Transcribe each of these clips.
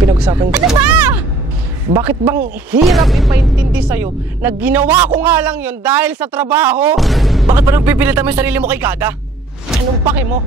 pinag-usapan ko? Ano ba? Bakit bang hirap ipaintindi sa'yo na ginawa ko nga lang yun dahil sa trabaho? Bakit pa nagpipilitan mo yung sarili mo kay Gaga? Anong pake mo?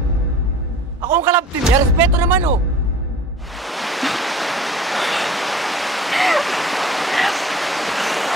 Ako ang kalab team niya, respeto naman oh.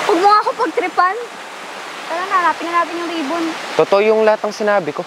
Huwag mo ako pagtripan. Tara na, hanapin na natin yung ribbon. Totoo yung lahat ng sinabi ko.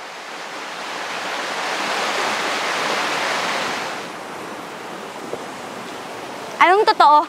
Anong totoo?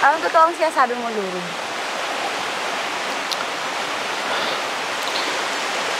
Anong totoo ang sinasabi mo, Lulu?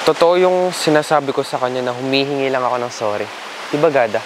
Totoo yung sinasabi ko sa kanya na humihingi lang ako ng sorry. Diba, Gada?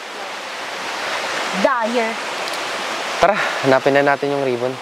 Dyer. Tara, hanapin na natin yung ribbon.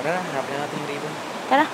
Tara na, hanapin na natin yung ribbon. Tara.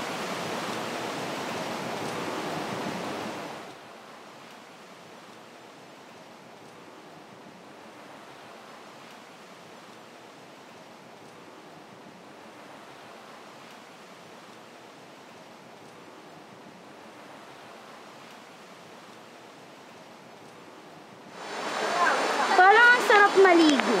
Parang ang sarap maligo.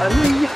Ano yan?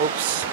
Oops.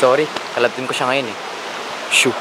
Sorry, kalab team ko siya ngayon eh. Shoo.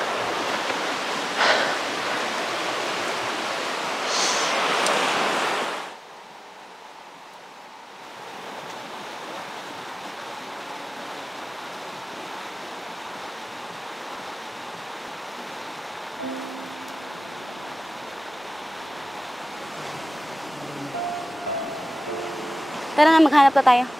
Tara na, maghanap na tayo.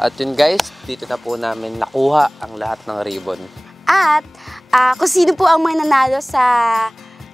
At yun guys, dito na po namin nakuha ang lahat ng ribbon. At ah, kung sino po ang mananalo sa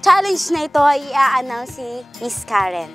challenge na ito, ay i-announce si Miss Karen.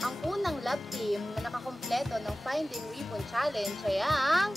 Ang unang love team na nakakompleto ng Finding Ribbon Challenge ay ang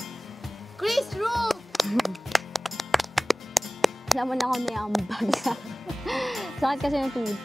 Chris Rook! Alam mo na ako nayambag. Sakit kasi ng tuhod.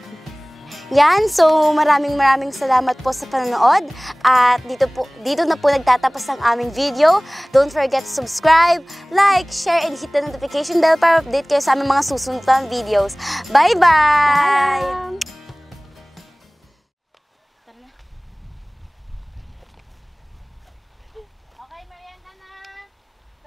Yan, so maraming maraming salamat po sa panonood. At dito, po, dito na po nagtatapos ang aming video. Don't forget to subscribe, like, share, and hit the notification bell para update kayo sa aming mga susunod na videos. Bye-bye!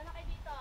Na kayo dito?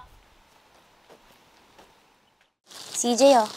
CJ, oh.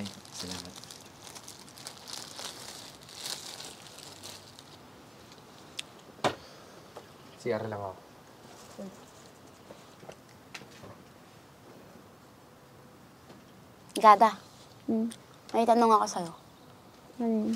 Ay, salamat. CR lang ako. Gada, Hmm. may tanong ako sa'yo. Yun?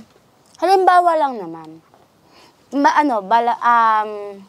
Halimbawa lang naman. Ma, ano, bala, um,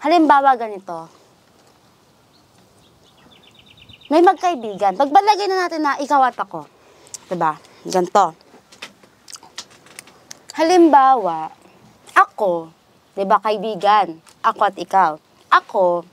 halimbawa ganito. May magkaibigan. Pagbalagay na natin na ikaw at ako. 'Di ba? Ganito. Halimbawa, ako, 'di ba, kaibigan. Ako at ikaw. Ako,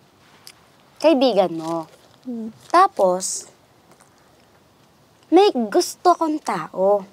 kaibigan mo. Hmm. Tapos, may gusto kong tao.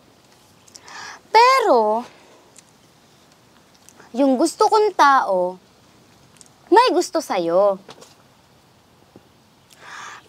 Pero, yung gusto kong tao, may gusto sa'yo.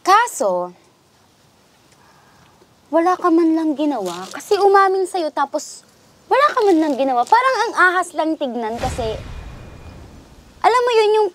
Kaso, wala ka man lang ginawa kasi umamin sa'yo tapos wala ka man lang ginawa. Parang ang ahas lang tignan kasi alam mo yun yung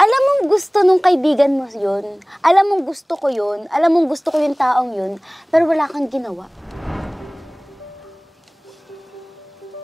alam mong gusto nung kaibigan mo yun. Alam mong gusto ko yun. Alam mong gusto ko yung taong yun. Pero wala kang ginawa.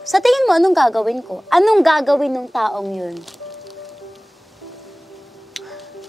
Sa tingin mo, anong gagawin ko? Anong gagawin ng taong yun?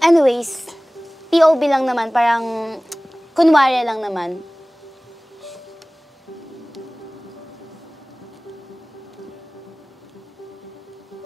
Anyways, POV lang naman, parang kunwari lang naman.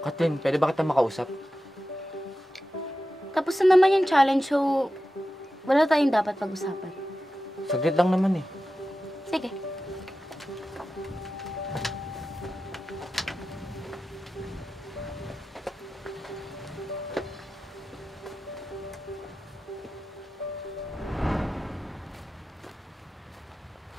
Katin, pwede ba kita makausap? Tapos na naman yung challenge, so wala tayong dapat pag-usapan. Saglit lang naman eh. Sige.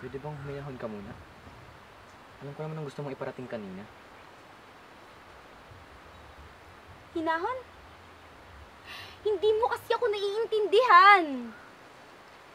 Pwede bang humayahon ka muna? Alam ko naman ang gusto mong iparating kanina. Hinahon? Hindi mo kasi ako naiintindihan.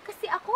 Kasi ako,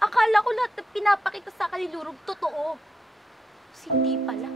akala ko lahat ng pinapakita sa akin ni Lurog totoo. Tapos Hindi pala.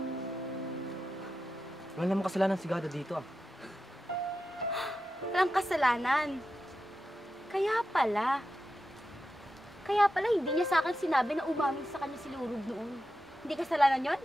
Wala namang kasalanan si Gada dito ah. Walang kasalanan. Kaya pala. Kaya pala hindi niya sa akin sinabi na umamin sa kanya si Lurog noon. Hindi kasalanan yon?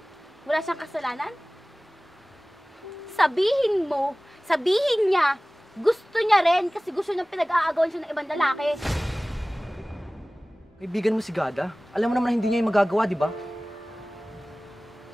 Wala siyang kasalanan? Sabihin mo, sabihin niya, gusto niya rin kasi gusto niyang pinag-aagawan siya ng ibang lalaki. Kaibigan mo si Gada. Alam mo naman na hindi niya yung magagawa, di ba?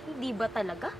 Hindi ba talaga?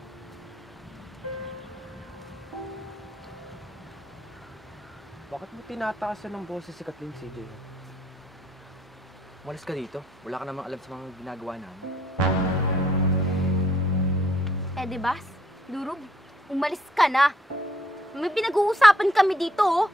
Bakit mo tinataasan ng boses si Kathleen CJ? Umalis ka dito. Wala ka namang alam sa mga ginagawa namin. Eh, di ba? Lurog, umalis ka na. May pinag-uusapan kami dito, oh.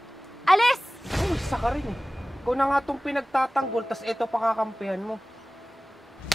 Alis! Oh, isa ka rin eh. Ikaw na nga itong pinagtatanggol, tas eto pakakampihan mo.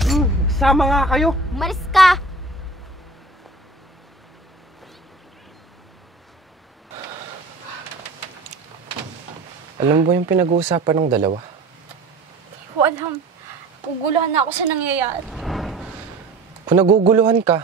Hmm, sama nga kayo. Umalis ka! Alam mo yung pinag-uusapan ng dalawa? Hindi ko alam. Guguluhan na ako sa nangyayari. Kung naguguluhan ka,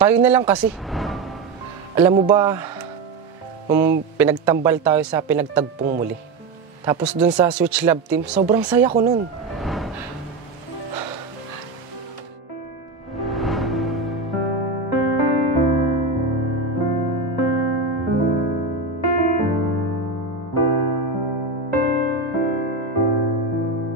tayo na lang kasi. Alam mo ba, nung pinagtambal tayo sa pinagtagpong muli, tapos dun sa Switch Love Team, sobrang saya ko nun.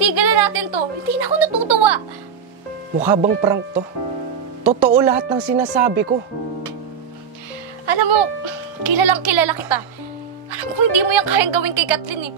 Kung prank to, itigan na natin to. Hindi na ako natutuwa. Mukha bang prank to? Totoo lahat ng sinasabi ko. Alam mo, kilalang kilala kita. Alam ko hindi mo yan kayang gawin kay Kathleen eh.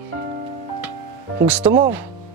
Gusto mo,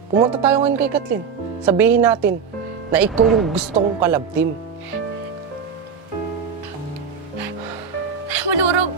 pumunta tayo ngayon kay Kathleen. Sabihin natin na ikaw yung gusto kong kalab team. Alam mo, Lurog,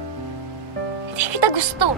hindi kita gusto.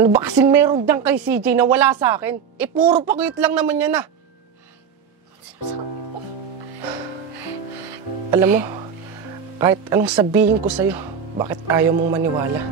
Ano ba kasing meron dyan kay CJ na wala sa akin? Eh, puro pakuyot lang naman yan ah. Sinasabi mo. Alam mo, kahit anong sabihin ko sa'yo, bakit ayaw mong maniwala?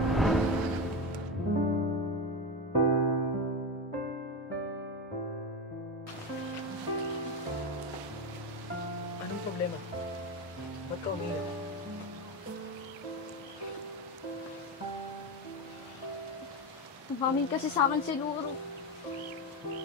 Kasi sa akin si Luro.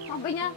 Sabi niya,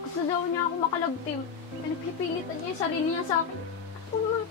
gusto daw niya ako makalagtim. Pinagpipilitan niya yung sarili niya sa akin. Ako naman,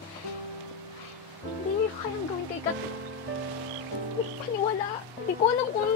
hindi niya kayang gawin kay Kat. Hindi ko paniwala. Hindi ko alam kung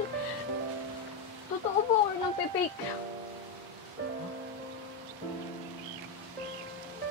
totoo ba or nang fake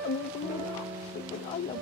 Sabi ko na lang, hindi ko na alam.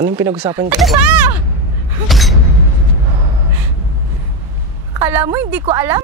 Anong pinag-usapan ko? Kala mo hindi ko alam?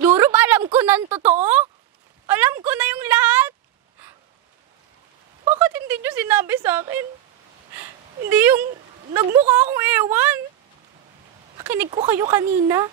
Lurog, alam ko na totoo. Alam ko na yung lahat. Bakit hindi nyo sinabi sa akin? Hindi yung nagmukha akong ewan. Nakinig ko kayo kanina.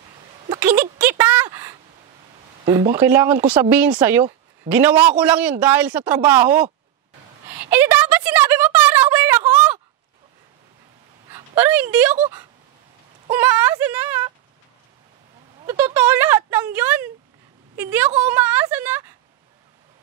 Nakinig kita! Ano bang kailangan ko sabihin sa'yo? Ginawa ko lang yun dahil sa trabaho. Eh dapat sinabi mo para aware ako! Pero hindi ako umaasa na na totoo lahat ng yun. Hindi ako umaasa na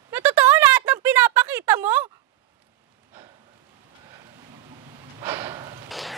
na totoo lahat ng pinapakita mo.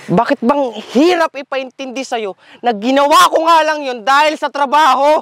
Bakit bang hirap ipaintindi sa'yo na ginawa ko nga lang yun dahil sa trabaho?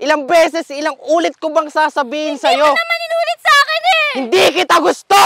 Ilang beses, ilang ulit ko bang sasabihin sa'yo? naman inulit sa akin eh! Hindi kita gusto!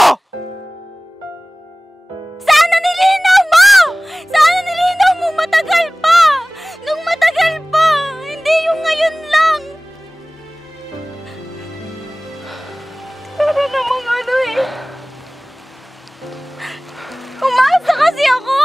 Umasa kasi ako!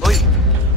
Hoy,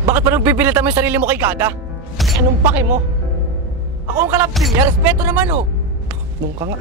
bakit pa nagpipilitan mo yung sarili mo kay Gada? Anong pake mo? Ako ang kalab team niya, respeto naman oh. Doon ka nga.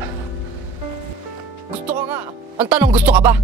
Gusto ka nga. Ang tanong, gusto ka ba?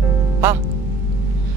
Ha?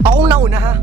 Ako ang nauna ha?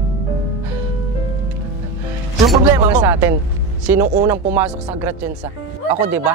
Anong problema mo? sa atin, sinong unang pumasok sa Gratiensa? Ako, di ba?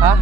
Ha?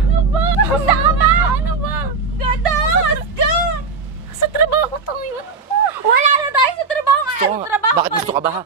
Basta ka ba? Ano ba? Ganda! Mas ka! Sa trabaho to yun. Wala na tayo sa trabaho. Gusto ka? Bakit gusto ka ba ha?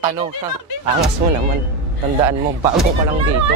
Tanong ha? Angas mo naman. Tandaan mo, bago ka lang dito.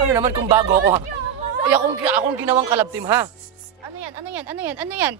Ano naman kung bago ako ha? Ay, akong, akong ginawang kalab team ha? Ano yan? Ano yan? Ano yan? Ano yan?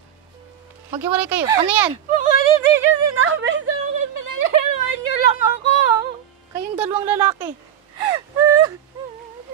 Maghiwalay kayo. Ano yan? Bakit hindi niyo sinabi sa akin? Pinalaruan niyo lang ako. Kayong dalawang lalaki.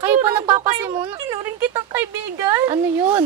Kayo pa nagpapasimuna. Tinuring kitang kaibigan. Ano yun?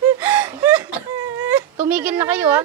Tumigil na kayo, ha?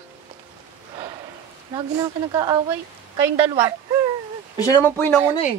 Lagi na kayo nag-aaway. Kayong dalawa. Eh, Siya naman po yung nanguna eh.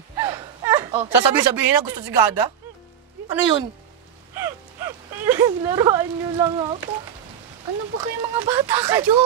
Oh. Sasabihin-sabihin na gusto si Gada? Ano yun? Laruan niyo lang ako. Ano ba kayo mga bata kayo?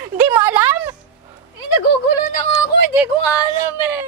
Hindi mo alam? Eh, nagugulo na nga ako. Hindi ko nga alam eh.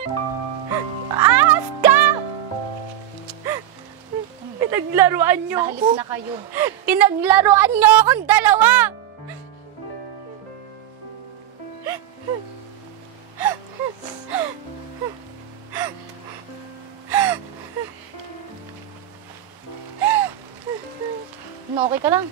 Ahas! Pinaglaruan niyo ako. halip na kayo. Pinaglaruan niyo akong dalawa! Ano, okay ka lang?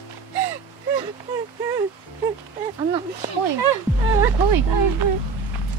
Ano? Hoy. Hoy.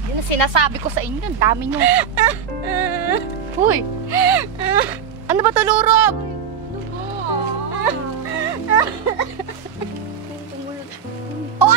Yun ang sinasabi ko sa inyo. Ang dami nyo. Hoy. Ano ba to, Lurob?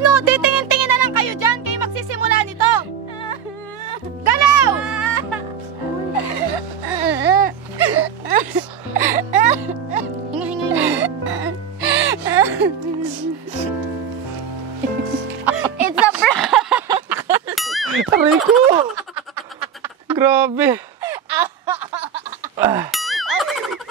O ano,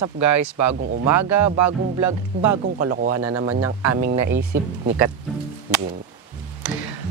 what's up guys? Bagong umaga, bagong vlog, bagong kalokohan na naman ng aming naisip ni Katlin.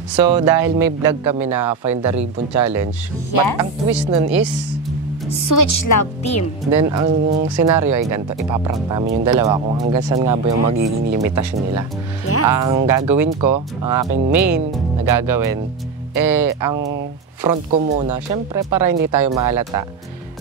So dahil may vlog kami na Find the Ribbon Challenge, but Yes. ang twist nun is, Switch Love Team. then ang senaryo ay ganito, ipaprank namin yung dalawa kung hanggang saan nga ba yung magiging limitasyon nila. Yes. Ang gagawin ko, ang aking main na gagawin, eh, ang front ko muna, syempre para hindi tayo mahalata,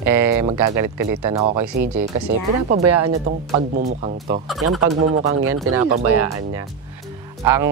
eh, magagalit-galitan ako kay CJ kasi Yeah. pinapabayaan niya tong pagmumukhang to. Yung pagmumukhang yan, pinapabayaan niya. Ang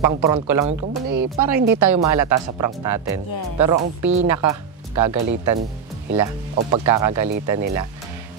pang-front ko lang yun, kumbaga, eh, para hindi tayo mahalata sa prank natin. Yes. Pero ang pinaka gagalitan nila o pagkakagalitan nila,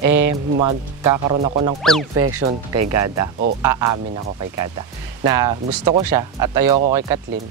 eh magkakaroon ako ng confession kay Gada o aamin ako kay Gada na gusto ko siya at ayoko kay Kathleen.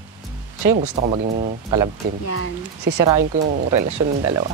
Siya yung gusto ko maging kalab team. Yan. Sisirain ko yung relasyon ng dalawa.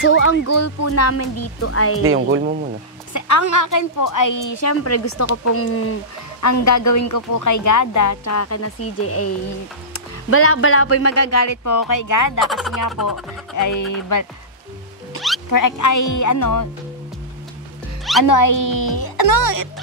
So, ang goal po namin dito ay... Hindi, yung goal mo muna. Kasi ang akin po ay, syempre, gusto ko pong, ang gagawin ko po kay Gada, tsaka kay na CJ ay, bala-bala po yung magagalit po kay Gada kasi nga po, ay, bal, per, ay, ano, ano ay, ano,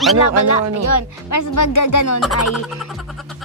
bala-bala, ano, ano? yun. Mas mag ganun ay,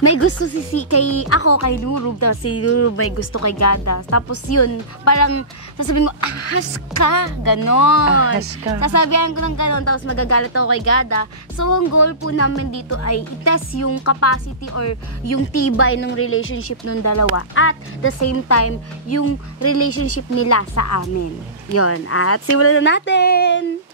may gusto si, si kay ako kay Lurub, tapos si Lurub may gusto kay Gada. Tapos yun, parang sasabihin ko, ahas ka, ganon. Ahas ka. Sasabihan ko ng ganon, tapos magagalit ako kay Gada. So, ang goal po namin dito ay i-test yung capacity or yung tibay ng relationship ng dalawa. At the same time, yung relationship nila sa amin. Yon At simulan na natin!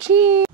Cheers!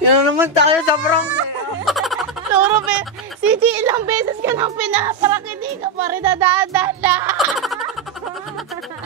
Yan naman tayo sa prank. Luro, be, si G, ilang beses ka nang pinaparak, hindi ka pa rin nadadala.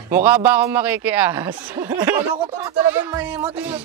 Mukha ba ako makikias? Ano ko tuloy talaga may matingas.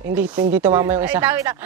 hindi, hindi tumama yung isa. Tawid ako.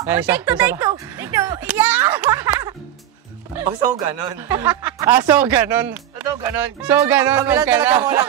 Ay, isa, Take two, take two! Take two! Yeah! Oh, so ganon. Ah, so ganon. Totoo ganon. So ganon, Kami lang huwag ka talaga na. wala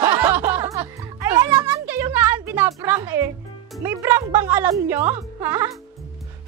ang pinaprank eh. May prank bang alam nyo? Ha?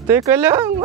Teka lang.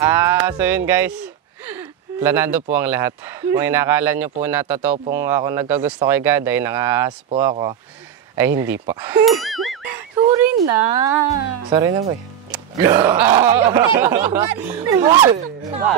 Ah, so yun guys. Planado po ang lahat. Kung inakala nyo po na totoo pong ako nagkagusto kay Gaday, nangaahas po ako, ay hindi po. Sorry na. Sorry na po eh.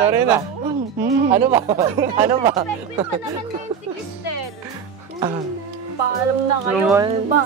Sorry na. Ano ba? Ano ba? Kwento naman ngayon. Paalam na kayo.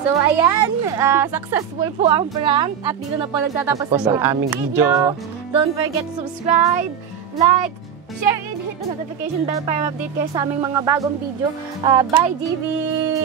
So, ayan. ah, successful po ang prank. At dito na po nagtatapos Tapos ang aming video. Don't forget to subscribe, like, share, and hit the notification bell para update kayo sa aming mga bagong video. Ah, bye, GV!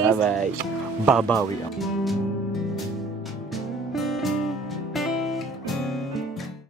Bye-bye. Babawi ako.